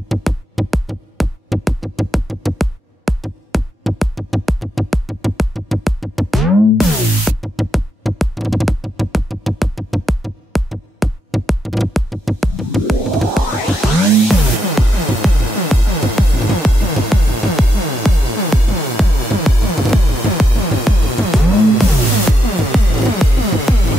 you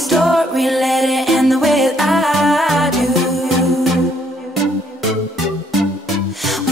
story, let it end the way I do.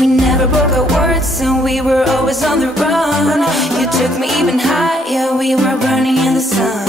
We never broke our words, and we were always on the run. You took me even higher, we were burning in the sun.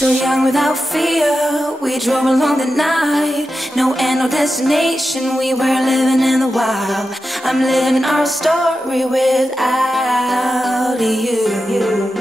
So young without fear, we drove along the night. No end, no destination, we were living in the wild. I'm living our story without you.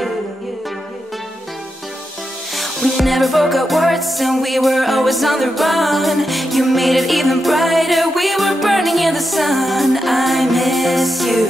We never broke up words, and we were always on the run. You made it even brighter, we were burning in the sun. I miss you.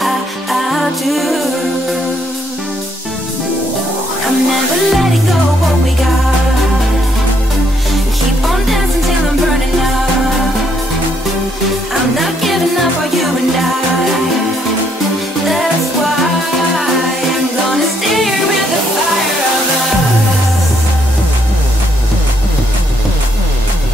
I, I do. But let it